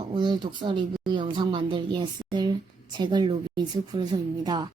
오늘 독서 리뷰 영상 만들기에 쓸 책은 로빈스 크루소입니다.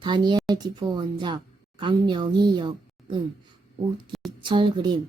다니엘 디포 원작, 강명희 역음, 오기철 그림.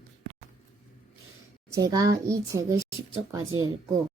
제가 이 책을 10조까지 읽고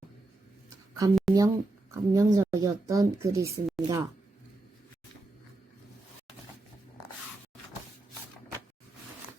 감명, 감명적이었던 글이 있습니다.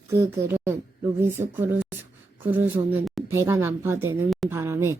그 글은 로빈스 크루소, 크루소는 배가 난파되는 바람에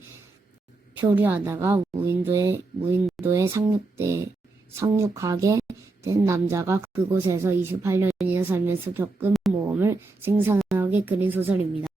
표류하다가 무인도에 무인도에 상륙돼 상륙하게 된 남자가 그곳에서 28년이나 살면서 겪은 모험을 생생하게 그린 소설입니다.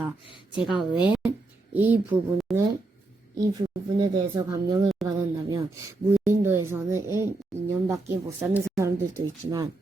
제가 왜 이 부분을 이 부분에 대해서 감명을 받았냐면 무인도에서는 1, 2년밖에 못 사는 사람들도 있지만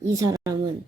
이 사람은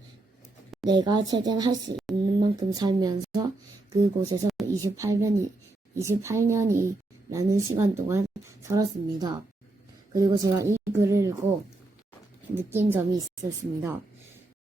내가 최대한 할 수 있는 만큼 살면서 그곳에서 28년이 28년이라는 시간 동안 살았습니다. 그리고 제가 이 글을 읽고 느낀 점이 있었습니다.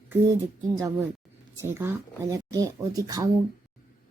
그 느낀 점은 제가 만약에 어디 감옥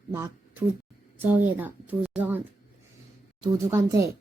막 도적에다 도적 도둑한테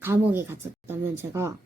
감옥에 갇혔다면 제가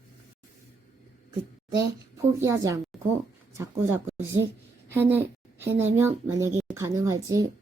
그때 포기하지 않고 자꾸 자꾸씩 해내 해내면 만약에 가능할지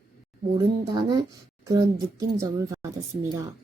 모른다는 그런 느낌점을 받았습니다.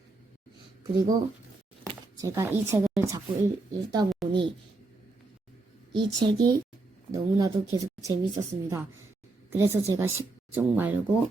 그리고 제가 이 책을 자꾸 읽, 읽다 보니 이 책이 너무나도 계속 재밌었습니다. 그래서 제가 10쪽 말고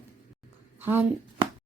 한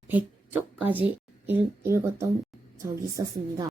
100쪽까지 읽, 읽었던 적이 있었습니다.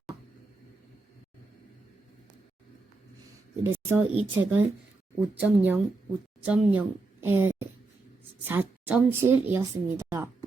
그래서 이 책은 5.0, 5.0에 4.7이었습니다.